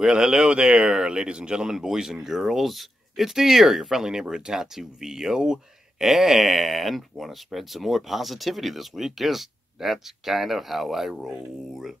Well, hello there, ladies and gentlemen, boys and girls. It's the year, your friendly neighborhood tattoo VO, and want to spread some more positivity this week, because that's kind of how I roll.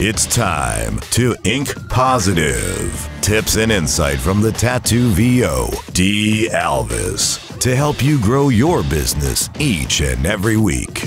It's time to Ink Positive. Tips and insight from the Tattoo VO, Dee Alvis, to help you grow your business each and every week.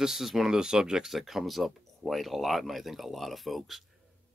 This is one of those subjects that comes up quite a lot, and I think a lot of folks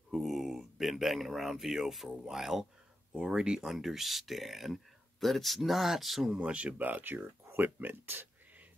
who've been banging around VO for a while already understand that it's not so much about your equipment,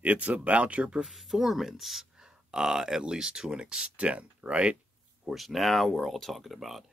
it's about your performance uh, at least to an extent, right? Of course, now we're all talking about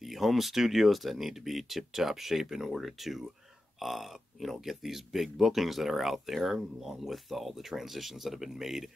the home studios that need to be tip top shape in order to, uh, you know, get these big bookings that are out there, along with all the transitions that have been made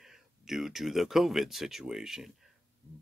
due to the COVID situation.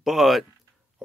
But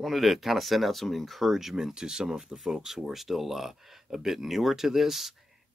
wanted to kind of send out some encouragement to some of the folks who are still uh, a bit newer to this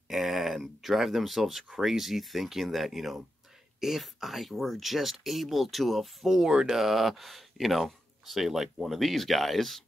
and drive themselves crazy thinking that, you know, if I were just able to afford, uh, you know, say like one of these guys,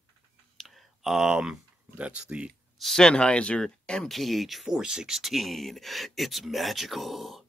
um, that's the Sennheiser MKH 416. It's magical.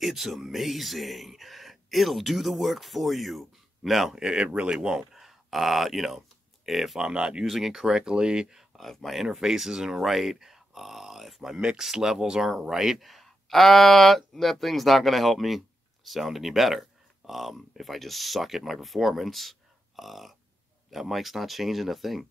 It's amazing. It'll do the work for you. No, it, it really won't. Uh, you know, if I'm not using it correctly, uh, if my interface isn't right, uh, if my mix levels aren't right, uh, that thing's not going to help me sound any better. Um, if I just suck at my performance, uh, that mic's not changing a thing.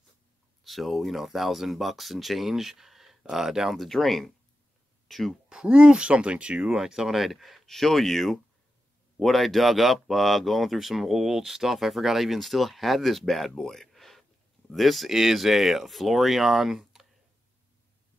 So, you know, a thousand bucks and change uh, down the drain. To prove something to you, I thought I'd show you what I dug up uh, going through some old stuff. I forgot I even still had this bad boy. This is a Floureon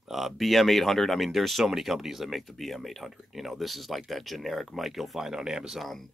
uh, BM800. I mean, there's so many companies that make the BM800. You know, this is like that generic mic you'll find on Amazon,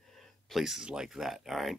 places like that. All right.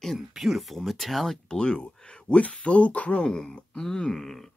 In beautiful metallic blue with faux chrome. Mmm.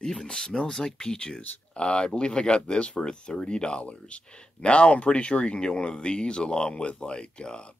Even smells like peaches. I believe I got this for $30. Now I'm pretty sure you can get one of these along with like uh,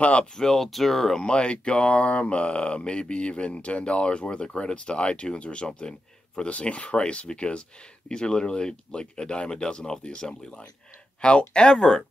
pop filter, a mic arm, uh, maybe even $10 worth of credits to iTunes or something for the same price because these are literally like a dime a dozen off the assembly line. However,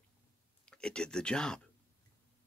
it did the job.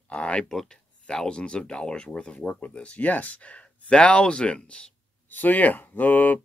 I booked thousands of dollars worth of work with this. Yes, thousands. So, yeah, the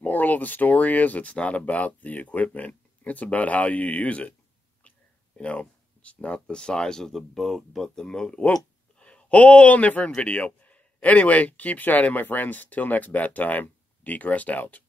moral of the story is it's not about the equipment, it's about how you use it. You know, it's not the size of the boat, but the motor. Whoa! Whole different video. Anyway, keep shining, my friends. Till next bat time. Decrest out.